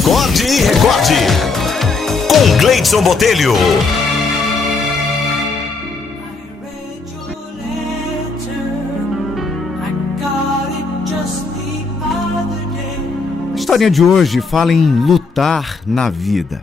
Acorde e recorde. Com Gleidson Botelho. A historinha de hoje fala em lutar na vida.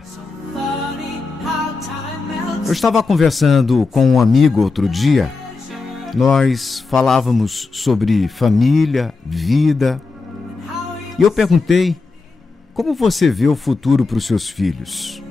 Eu estava conversando com um amigo outro dia. Nós falávamos sobre família, vida. E eu perguntei como você vê o futuro para os seus filhos.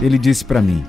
Ele disse para mim: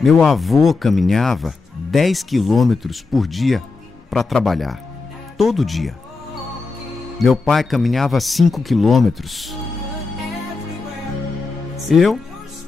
Meu avô caminhava 10 quilômetros por dia para trabalhar, todo dia. Meu pai caminhava 5 quilômetros. Eu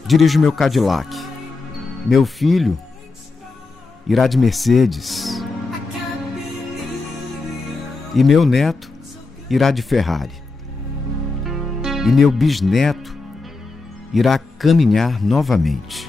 dirijo meu Cadillac. Meu filho irá de Mercedes. E meu neto irá de Ferrari. E meu bisneto irá caminhar novamente.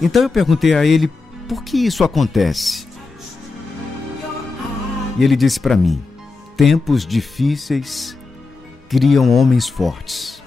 Então eu perguntei a ele por que isso acontece. E ele disse para mim: tempos difíceis criam homens fortes.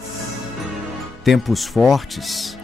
Tempos fortes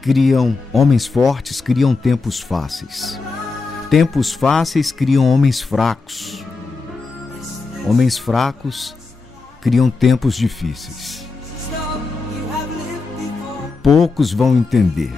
criam homens fortes, criam tempos fáceis. Tempos fáceis criam homens fracos. Homens fracos criam tempos difíceis. Poucos vão entender,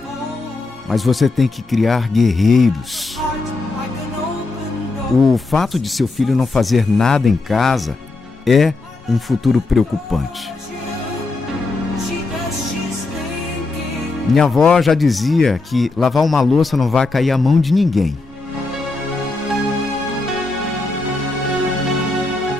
mas você tem que criar guerreiros. O fato de seu filho não fazer nada em casa é um futuro preocupante. Minha avó já dizia que lavar uma louça não vai cair a mão de ninguém.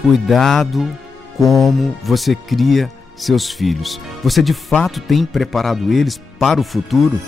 Cuidado como você cria seus filhos. Você de fato tem preparado eles para o futuro?